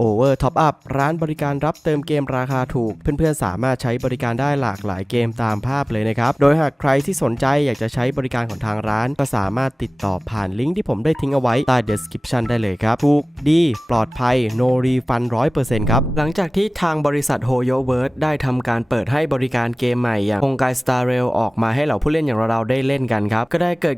Over Top Up ร้านบริการรับเติมเกมราคาถูก เพื่อนๆ สามารถใช้บริการได้หลากหลายเกมตามภาพเลยนะครับ โดยหากใครที่สนใจอยากจะใช้บริการของทางร้าน ก็สามารถติดต่อผ่านลิงก์ที่ผมได้ทิ้งเอาไว้ใต้ description ได้เลยครับ ถูกดีปลอดภัย no refund 100%ครับ หลังจากที่ทางบริษัท Hoyo World ได้ทำการเปิดให้บริการเกมใหม่อย่าง h o n g a i Star Rail ออกมาให้เหล่าผู้เล่นอย่างเราได้เล่นกันครับ ก็ได้เกิด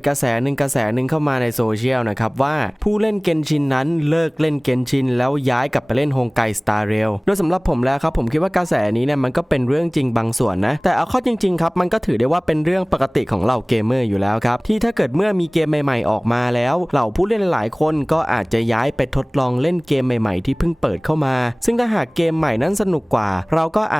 กระแสหนึ่งกระแสหนึ่งเข้ามาในโซเชียลนะครับว่าผู้เล่นเกนชินนั้นเลิกเล่นเกนชินแล้วย้ายกลับไปเล่น h o n g a i Star Rail โดยสำหรับผมแล้วครับผมคิดว่ากระแสนี้เนี่ยมันก็เป็นเรื่องจริงบางส่วนนะ แต่เอาเข้อจริงๆครับมันก็ถือได้ว่าเป็นเรื่องปกติของเหล่าเกมเมอร์อยู่แล้วครับ ที่ถ้าเกิดเมื่อมีเกมใหม่ๆออกมาแล้ว เหล่าผู้เล่นหลายคนก็อาจจะย้ายไปทดลองเล่นเกมใหม่ๆที่เพิ่งเปิดเข้ามา ซึ่งถ้าหากเกมใหม่นั้นสนุกกว่า เราก็อ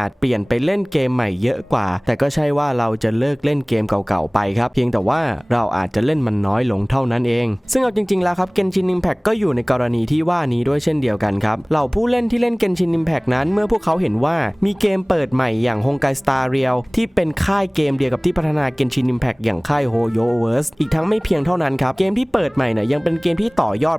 าจเปลี่ยนไปเล่นเกมใหม่เยอะกว่า แต่ก็ใช่ว่าเราจะเลิกเล่นเกมเก่าๆไปครับ เพียงแต่ว่าเราอาจจะเล่นมันน้อยลงเท่านั้นเอง ซึ่งเอาจริงๆแล้วครับ Genshin Impact ก็อยู่ในกรณีที่ว่านี้ด้วยเช่นเดียวกันครับเหล่าผู้เล่นที่เล่น Genshin Impact นั้น เมื่อพวกเขาเห็นว่ามีเกมเปิดใหม่อย่าง Honkai Star Rail ที่เป็นค่ายเกมเดียวกับที่พัฒนา Genshin Impact อย่างค่าย Hoyoverse อีกทั้งไม่เพียงเท่านั้นครับ เกมที่เปิดใหม่เนี่ยยังเป็นเกมที่ต่อยอด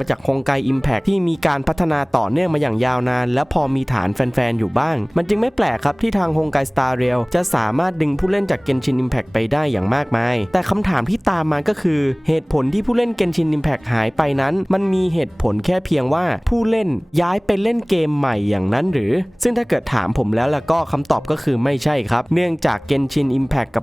มาจาก Honkai Impact ที่มีการพัฒนาต่อเนื่องมาอย่างยาวนาน และพอมีฐานแฟนๆอยู่บ้าง มันจึงไม่แปลกครับที่ทาง Honkai Star Rail จะสามารถดึงผู้เล่นจาก Genshin Impact ไปได้อย่างมากมาย แต่คำถามที่ตามมาก็คือเหตุผลที่ผู้เล่น Genshin Impact หายไปนั้น มันมีเหตุผลแค่เพียงว่าผู้เล่นย้ายไปเล่นเกมใหม่อย่างนั้นหรือ ซึ่งถ้าเกิดถามผมแล้วล่ะก็คำตอบก็คือไม่ใช่ครับ เนื่องจาก Genshin Impact กับ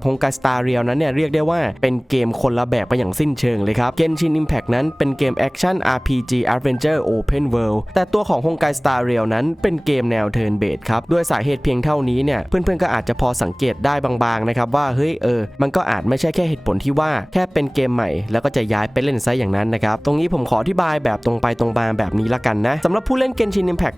Honkai Star Rail นั้นเนี่ยเรียกได้ว่าเป็นเกมคนละแบบไปอย่างสิ้นเชิงเลยครับ Genshin Impact นั้นเป็นเกม Action RPG Adventure Open World แต่ตัวของ Honkai Star Rail นั้นเป็นเกมแนว Turn Based ครับ ด้วยสาเหตุเพียงเท่านี้เนี่ยเพื่อนๆก็อาจจะพอสังเกตได้บางๆนะครับว่าเฮ้ยเออมันก็อาจไม่ใช่แค่เหตุผลที่ว่าแค่เป็นเกมใหม่ แล้วก็จะย้ายไปเล่นไซะอย่างนั้นนะครับตรงนี้ผมขออธิบายแบบตรงไปตรงมาแบบนี้ละกันนะสำหรับผู้เล่น Genshin Impact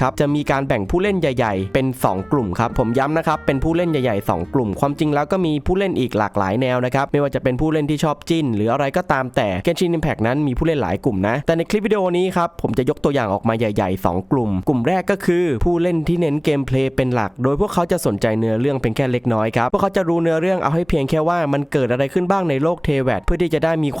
ครับจะมีการแบ่งผู้เล่นใหญ่ ๆ เป็น 2 กลุ่มครับผมย้ำนะครับเป็นผู้เล่นใหญ่ๆ 2 กลุ่ม ความจริงแล้วก็มีผู้เล่นอีกหลากหลายแนวนะครับไม่ว่าจะเป็นผู้เล่นที่ชอบจิ้น หรืออะไรก็ตามแต่ Genshin Impact นั้นมีผู้เล่นหลายกลุ่มนะแต่ในคลิปวิดีโอนี้ครับผมจะยกตัวอย่างออกมาใหญ่ ๆ 2 กลุ่ม กลุ่มแรกก็คือผู้เล่นที่เน้นเกมเพลย์เป็นหลัก โดยพวกเขาจะสนใจเนื้อเรื่องเพียงแค่เล็กน้อยครับพวกเขาจะรู้เนื้อเรื่องเอาให้เพียงแค่ว่ามันเกิดอะไรขึ้นบ้างในโลกเทแวดเพื่อที่จะได้มีค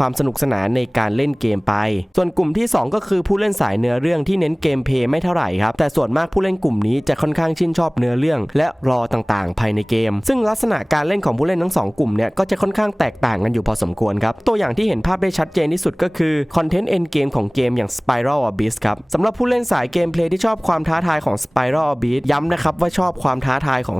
วามสนุกสนานในการเล่นเกมไป ส่วนกลุ่มที่ 2 ก็คือผู้เล่นสายเนื้อเรื่องที่เน้นเกมเพลย์ไม่เท่าไหร่ครับแต่ส่วนมากผู้เล่นกลุ่มนี้จะค่อนข้างชื่นชอบเนื้อเรื่อง และรอต่างๆ ภายในเกม ซึ่งลักษณะการเล่นของผู้เล่นทั้งสองกลุ่มเนี่ยก็จะค่อนข้างแตกต่างกันอยู่พอสมควรครับตัวอย่างที่เห็นภาพได้ชัดเจนที่สุดก็คือคอนเทนต์เอนเกมของเกมอย่าง Spiral Abyss ครับสำหรับผู้เล่นสายเกมเพลย์ที่ชอบความท้าทายของ Spiral Abyss ย้ำนะครับว่าชอบความท้าทายของ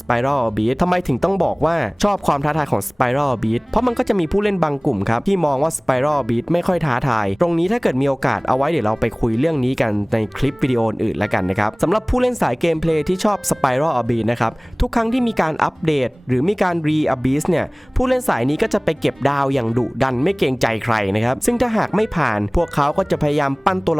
Spiral Abyss ทำไมถึงต้องบอกว่าชอบความท้าทายของ Spiral Abyss เพราะมันก็จะมีผู้เล่นบางกลุ่มครับที่มองว่า Spiral Abyss ไม่ค่อยท้าทาย ตรงนี้ถ้าเกิดมีโอกาสเอาไว้เดี๋ยวเราไปคุยเรื่องนี้กันในคลิปวิดีโออื่นแล้วกันนะครับสำหรับผู้เล่นสายเกมเพลย์ที่ชอบ Spiral Abyss นะครับ ทุกครั้งที่มีการอัปเดต หรือมีการ re Abyss เนี่ย ผู้เล่นสายนี้ก็จะไปเก็บดาวอย่างดุดันไม่เกรงใจใครนะครับ ซึ่งถ้าหากไม่ผ่านพวกเขาก็จะพยายามปั้นตัว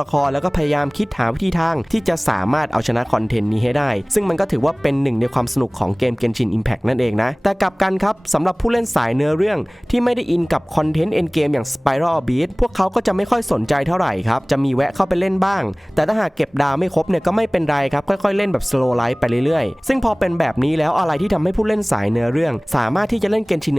ละครแล้วก็พยายามคิดหาวิธีทาง ที่จะสามารถเอาชนะคอนเทนต์นี้ให้ได้ ซึ่งมันก็ถือว่าเป็นหนึ่งในความสนุกของเกม Genshin Impact นั่นเองนะ แต่กลับกันครับสำหรับผู้เล่นสายเนื้อเรื่องที่ไม่ได้อินกับคอนเทนต์เอ็นเกมอย่าง Spiral Abyss พวกเขาก็จะไม่ค่อยสนใจเท่าไหร่ครับ จะมีแวะเข้าไปเล่นบ้าง แต่ถ้าหากเก็บดาวไม่ครบเนี่ยก็ไม่เป็นไรครับค่อยๆเล่นแบบ slow life ไปเรื่อยๆ ซึ่งพอเป็นแบบนี้แล้วอะไรที่ทำให้ผู้เล่นสายเนื้อเรื่อง สามารถที่จะเล่น Genshin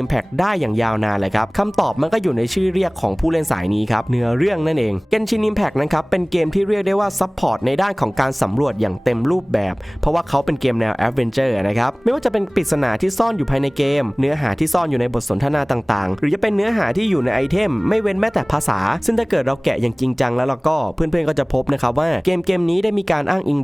Impact ได้อย่างยาวนานเลยครับคำตอบมันก็อยู่ในชื่อเรียกของผู้เล่นสายนี้ครับเนื้อเรื่องนั่นเอง Genshin Impact นะครับเป็นเกมที่เรียกได้ว่าซัพพอร์ตในด้านของการสำรวจอย่างเต็มรูปแบบ เพราะว่าเขาเป็นเกมแนว Adventure นะครับไม่ว่าจะเป็นปริศนาที่ซ่อนอยู่ภายในเกม เนื้อหาที่ซ่อนอยู่ในบทสนทนาต่างๆ หรือจะเป็นเนื้อหาที่อยู่ในไอเทม ไม่เว้นแม้แต่ภาษา ซึ่งถ้าเกิดเราแกะอย่างจริงจังแล้วเราก็เพื่อนๆก็จะพบนะครับว่าเกมเกมนี้ได้มีการอ้างอิง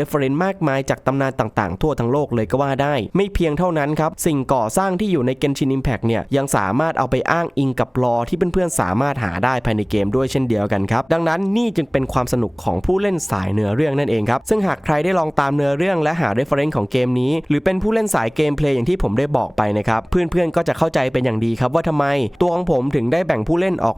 reference มากมายจากตำนานต่างๆ ทั่วทั้งโลกเลยก็ว่าได้ ไม่เพียงเท่านั้นครับ สิ่งก่อสร้างที่อยู่ใน Genshin Impact เนี่ยยังสามารถเอาไปอ้างอิงกับลอที่เพื่อนๆสามารถหาได้ภายในเกมด้วยเช่นเดียวกันครับ ดังนั้นนี่จึงเป็นความสนุกของผู้เล่นสายเนื้อเรื่องนั่นเองครับ ซึ่งหากใครได้ลองตามเนื้อเรื่องและหา reference ของเกมนี้ หรือเป็นผู้เล่นสายเกมเพลย์อย่างที่ผมได้บอกไปนะครับเพื่อนๆก็จะเข้าใจเป็นอย่างดีครับว่าทำไม ตัวของผมถึงได้แบ่งผู้เล่นออก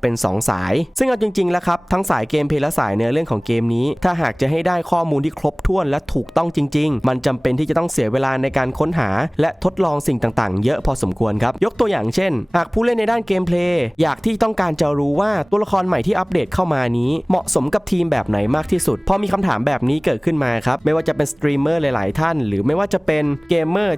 เป็น 2 สาย ซึ่งเอาจริงๆแล้วครับทั้งสายเกมเพลย์และสายเนื้อเรื่องของเกมนี้ ถ้าหากจะให้ได้ข้อมูลที่ครรบถ้วนและถูกต้องจริง ๆ มันจำเป็นที่จะต้องเสียเวลาในการค้นหา และทดลองสิ่งต่างๆ เยอะพอสมควรครับ ยกตัวอย่างเช่น หากผู้เล่นในด้านเกมเพลย์อยากที่ต้องการจะรู้ว่าตัวละครใหม่ที่อัปเดตเข้ามานี้ เหมาะสมกับทีมแบบไหนมากที่สุด พอมีคำถามแบบนี้เกิดขึ้นมาครับไม่ว่าจะเป็นสตรีมเมอร์หลาย ๆ ท่าน หรือไม่ว่าจะเป็นเกมเมอร์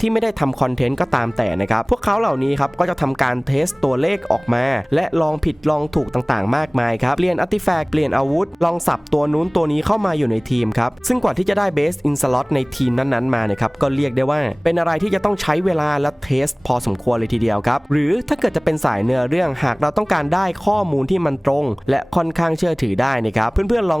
ที่ไม่ได้ทำคอนเทนต์ก็ตามแต่นะครับพวกเขาเหล่านี้ครับก็จะทำการเทสตัวเลขออกมา และลองผิดลองถูกต่างๆ มากมายครับเปลี่ยนอาร์ติแฟกต์เปลี่ยนอาวุธ ลองสับตัวนู้นตัวนี้เข้ามาอยู่ในทีมครับซึ่งกว่าอนที่จะได้เบสอินสล็อตในทีมนั้นๆมาเนี่ยครับก็เรียกได้ว่า เป็นอะไรที่จะต้องใช้เวลาและเทสพอสมควรเลยทีเดียวครับ หรือถ้าเกิดจะเป็นสายเนื้อเรื่องหากเราต้องการได้ข้อมูลที่มันตรง และค่อนข้างเชื่อถือได้นะครับเพื่อนๆลอ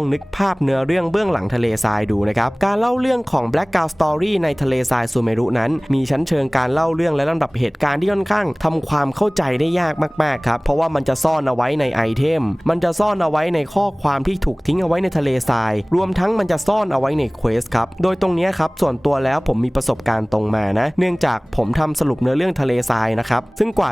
งนึกภาพเนื้อเรื่องเบื้องหลังทะเลทรายดูนะครับการเล่าเรื่องของ Black g o u t Story ในทะเลทรายซูเมรุนั้น มีชั้นเชิงการเล่าเรื่องและลำดับเหตุการณ์ที่ค่อนข้างทำความเข้าใจได้ยากมากๆครับเพราะว่ามันจะซ่อนเอาไว้ในไอเทมมันจะซ่อนเอาไว้ในข้อความที่ถูกทิ้งเอาไว้ในทะเลทราย รวมทั้งมันจะซ่อนเอาไว้ในเควสครับ โดยตรงนี้ครับ ส่วนตัวแล้วผมมีประสบการณ์ตรงมานะ เนื่องจากผมทำสรุปเนื้อเรื่องทะเลทรายนะครับ ซึ่งกว่า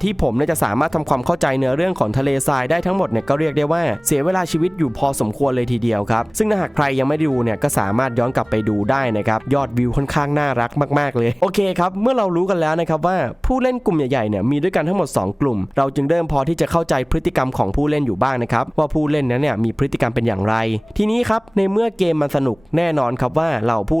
ที่ผมเนี่ยจะสามารถทำความเข้าใจเนื้อเรื่องของทะเลทรายได้ทั้งหมดเนี่ยก็เรียกได้ว่าเสียเวลาชีวิตอยู่พอสมควรเลยทีเดียวครับ ซึ่งถ้าหากใครยังไม่ด้ดูเนี่ยก็สามารถย้อนกลับไปดูได้นะครับยอดวิวค่อนข้างน่ารักมาก ๆ เลยโอเคครับเมื่อเรารู้กันแล้วนะครับว่าผู้เล่นกลุ่มใหญ่ๆเนี่ยมีด้วยกันทั้งหมด 2 กลุ่ม เราจึงเริ่มพอที่จะเข้าใจพฤติกรรมของผู้เล่นอยู่บ้างนะครับว่าผู้เล่นนั้นเนี่ยมีพฤติกรรมเป็นอย่างไร ทีนี้ครับในเมื่อเกมมันสนุกแน่นอนครับว่าเหล่าผู้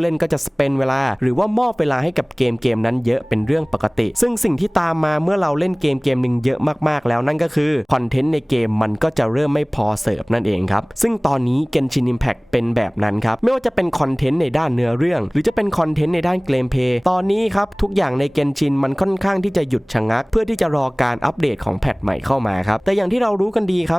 เล่นก็จะสเปนเวลา หรือว่ามอบเวลาให้กับเกมเกมนั้นเยอะเป็นเรื่องปกติ ซึ่งสิ่งที่ตามมาเมื่อเราเล่นเกมเกมหนึ่งเยอะมากๆ แล้วนั่นก็คือคอนเทนต์ในเกมมันก็จะเริ่มไม่พอเสิร์ฟนั่นเองครับ ซึ่งตอนนี้ Genshin Impact เป็นแบบนั้นครับ ไม่ว่าจะเป็นคอนเทนต์ในด้านเนื้อเรื่อง หรือจะเป็นคอนเทนต์ในด้านเกมเพย์ตอนนี้ครับ ทุกอย่างใน Genshin มันค่อนข้างที่จะหยุดชะงัก เพื่อที่จะรอการอัปเดตของแพทใหม่เข้ามาครับ แต่อย่างที่เรารู้กันดีครั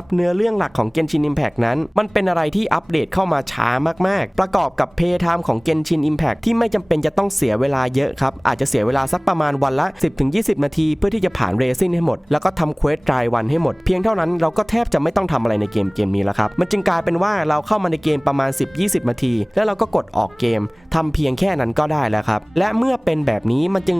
บ เนื้อเรื่องหลักของ Genshin Impact นั้น มันเป็นอะไรที่อัปเดตเข้ามาช้ามากๆ ประกอบกับเพย์ไทม์ของ Genshin Impact ที่ไม่จำเป็นจะต้องเสียเวลาเยอะครับ อาจจะเสียเวลาสักประมาณวันละ 10-20 นาทีเพื่อที่จะผ่านเรซินให้หมด แล้วก็ทำเควสรายวันให้หมด เพียงเท่านั้นเราก็แทบจะไม่ต้องทำอะไรในเกมเกมนี้แล้วครับ มันจึงกลายเป็นว่าเราเข้ามาในเกมประมาณ 10-20 นาที แล้วเราก็กดออกเกมทำเพียงแค่นั้นก็ได้แล้วครับและเมื่อเป็นแบบนี้มันจึง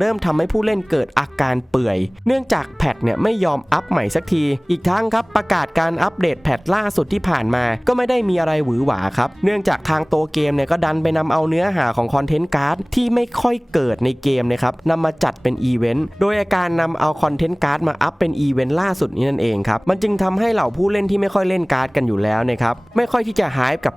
เริ่มทำให้ผู้เล่นเกิดอาการเปื่อย เนื่องจากแพทเนี่ยไม่ยอมอัปใหม่สักที อีกทั้งครับประกาศการอัปเดตแพทล่าสุดที่ผ่านมา ก็ไม่ได้มีอะไรหวือหวาครับ เนื่องจากทางตัวเกมเนี่ยก็ดันไปนำเอาเนื้อหาของคอนเทนต์การ์ดที่ไม่ค่อยเกิดในเกมนะครับนำมาจัดเป็นอีเวนต์โดยอาการนำเอาคอนเทนต์การ์ดมาอัพเป็นอีเวนต์ล่าสุดนี้นั่นเองครับมันจึงทำให้เหล่าผู้เล่นที่ไม่ค่อยเล่นการ์ดกันอยู่แล้วนะครับไม่ค่อยที่จะหายกับ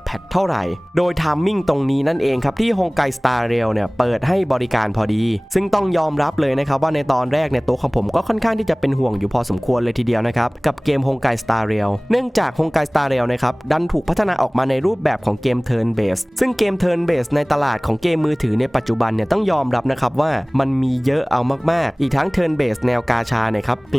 แพทเท่าไหร่ โดยทามมิ่งตรงนี้นั่นเองครับที่ฮงไกสตาร์เรลเนี่ยเปิดให้บริการพอดี ซึ่งต้องยอมรับเลยนะครับว่าในตอนแรกเนี่ยตัวของผมก็ค่อนข้างที่จะเป็นห่วงอยู่พอสมควรเลยทีเดียวนะครับกับเกมฮงไกสตาร์เรลเนื่องจากฮงไกสตาร์เรลนะครับดันถูกพัฒนาออกมาในรูปแบบของเกม Turn Based ซึ่งเกม Turn Based ในตลาดของเกมมือถือในปัจจุบันเนี่ยต้องยอมรับนะครับว่ามันมีเยอะเอามากๆ อีกทั้ง turn base แนวกาชาเนี่ยครับเก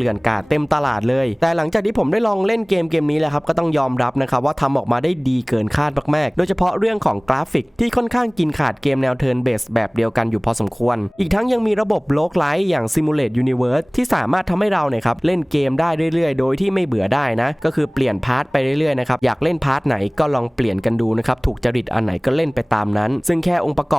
ลื่อนกาดเต็มตลาดเลย แต่หลังจากที่ผมได้ลองเล่นเกมเกมนี้แหละครับก็ต้องยอมรับนะครับว่าทำออกมาได้ดีเกินคาดมากๆ โดยเฉพาะเรื่องของกราฟิกที่ค่อนข้างกินขาดเกมแนว turn base แบบเดียวกันอยู่พอสมควร อีกทั้งยังมีระบบโลกไลท์อย่าง Simulate Universe ที่สามารถทำให้เราเนี่ยครับเล่นเกมได้เรื่อยๆ โดยที่ไม่เบื่อได้นะ ก็คือเปลี่ยนพาร์ทไปเรื่อยๆนะครับอยากเล่นพาร์ทไหนก็ลองเปลี่ยนกันดูนะครับถูกจริตอันไหนก็เล่นไปตามนั้น ซึ่งแค่องค์ประกอ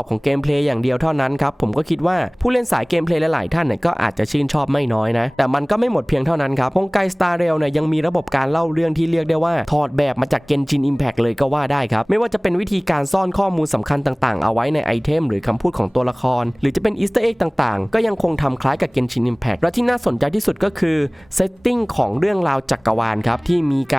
บของเกมเพลย์อย่างเดียวเท่านั้นครับผมก็คิดว่าผู้เล่นสายเกมเพลย์หลาย ๆ ท่านเนี่ยก็อาจจะชื่นชอบไม่น้อยนะ แต่มันก็ไม่หมดเพียงเท่านั้นครับฮงไกสตาร์เรลเนี่ยยังมีระบบการเล่าเรื่องที่เรียกได้ว่าถอดแบบมาจากเกนจินอิมแพกเลยก็ว่าได้ครับ ไม่ว่าจะเป็นวิธีการซ่อนข้อมูลสำคัญต่าง ๆ เอาไว้ในไอเทมหรือคำพูดของตัวละคร หรือจะเป็นอีสเตอร์เอ็กต่าง ๆ ก็ยังคงทำคล้ายกับเกนชินอิมแพกและที่น่าสนใจที่สุดก็คือเซตติ้งของเรื่องราวจักรวาลครับที่มีก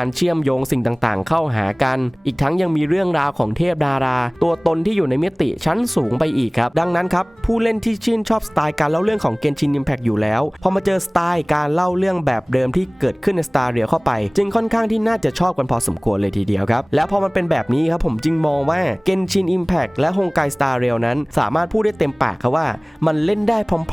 ารเชื่อมโยงสิ่งต่าง ๆ เข้าหากัน อีกทั้งยังมีเรื่องราวของเทพดารา ตัวตนที่อยู่ในมิติชั้นสูงไปอีกครับ ดังนั้นครับ ผู้เล่นที่ชื่นชอบสไตล์การเล่าเรื่องของเกนชินอิมแพกอยู่แล้ว พอมาเจอสไตล์การเล่าเรื่องแบบเดิมที่เกิดขึ้นในสตาร์เรียเข้าไป จึงค่อนข้างที่น่าจะชอบกันพอสมควรเลยทีเดียวครับ แล้วพอมันเป็นแบบนี้ครับผมจึงมองว่าเกนชินอิมแพกและฮงไกสตาร์เรียนั้น สามารถพูดได้เต็มปากครับว่า มันเล่นได้พ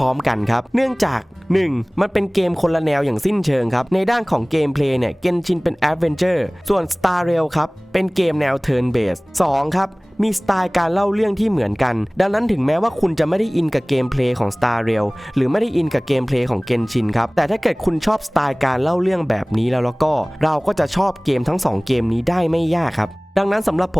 ร้อม ๆ กันครับเนื่องจาก 1. มันเป็นเกมคนละแนวอย่างสิ้นเชิงครับ ในด้านของเกมเพลย์เนี่ยเกนชินเป็นแอดเวนเจอร์ส่วน Star Rail ครับ เป็นเกมแนว Turn Based 2. ครับ มีสไตล์การเล่าเรื่องที่เหมือนกัน ดังนั้นถึงแม้ว่าคุณจะไม่ได้อินกับเกมเพลย์ของ Star Rail หรือไม่ได้อินกับเกมเพลย์ของเกนชินครับ แต่ถ้าเกิดคุณชอบสไตล์การเล่าเรื่องแบบนี้แล้วแล้วก็ เราก็จะชอบเกมทั้ง 2 เกมนี้ได้ไม่ยากครับดังนั้นสำหรับผ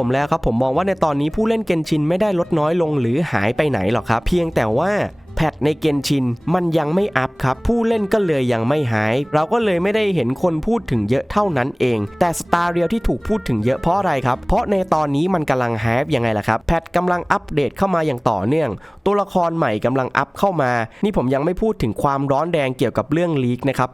มแล้วครับผมมองว่าในตอนนี้ผู้เล่นเกนชินไม่ได้ลดน้อยลงหรือหายไปไหนหรอกครับ เพียงแต่ว่าแพทในเกนชินมันยังไม่อัพครับ ผู้เล่นก็เลยยังไม่หาย เราก็เลยไม่ได้เห็นคนพูดถึงเยอะเท่านั้นเอง แต่สตาร์เรียลที่ถูกพูดถึงเยอะเพราะอะไรครับ เพราะในตอนนี้มันกำลังแฮปยังไงล่ะครับ แพทกำลังอัปเดตเข้ามาอย่างต่อเนื่อง ตัวละครใหม่กำลังอัพเข้ามา นี่ผมยังไม่พูดถึงความร้อนแรงเกี่ยวกับเรื่องลีกนะครับ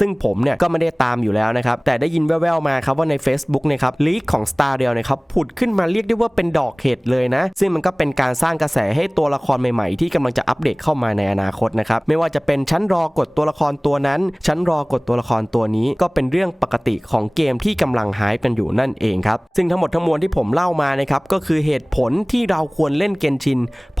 ซึ่งผมเนี่ยก็ไม่ได้ตามอยู่แล้วนะครับแต่ได้ยินแว่วๆมาครับว่าใน Facebook นะครับลีกของ Star r a i l นะครับผุดขึ้นมาเรียกได้ว่าเป็นดอกเห็ดเลยนะ ซึ่งมันก็เป็นการสร้างกระแสให้ตัวละครใหม่ๆ ที่กำลังจะอัปเดตเข้ามาในอนาคตนะครับไม่ว่าจะเป็นชั้นรอกดตัวละครตัวนั้น ชั้นรอกดตัวละครตัวนี้ก็เป็นเรื่องปกติของเกมที่กำลังหายกันอยู่นั่นเองครับซึ่งทั้งหมดทั้งมวลที่ผมเล่ามานะครับก็คือเหตุผลที่เราควรเล่นเกนชิน พ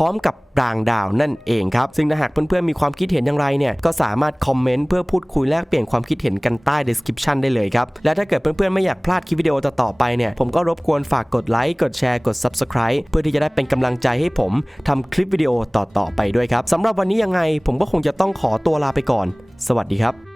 ร้อมกับ รางดาวนั่นเองครับ ซึ่งถ้าหากเพื่อนๆมีความคิดเห็นอย่างไรเนี่ยก็สามารถคอมเมนต์เพื่อพูดคุยแลกเปลี่ยนความคิดเห็นกันใต้ description ได้เลยครับ และถ้าเกิดเพื่อนๆไม่อยากพลาดคลิปวิดีโอต่อๆไปเนี่ยผมก็รบกวนฝากกดไลค์กดแชร์กด subscribe เพื่อที่จะได้เป็นกำลังใจให้ผมทำคลิปวิดีโอต่อๆไปด้วยครับสำหรับวันนี้ยังไงผมก็คงจะต้องขอตัวลาไปก่อน สวัสดีครับ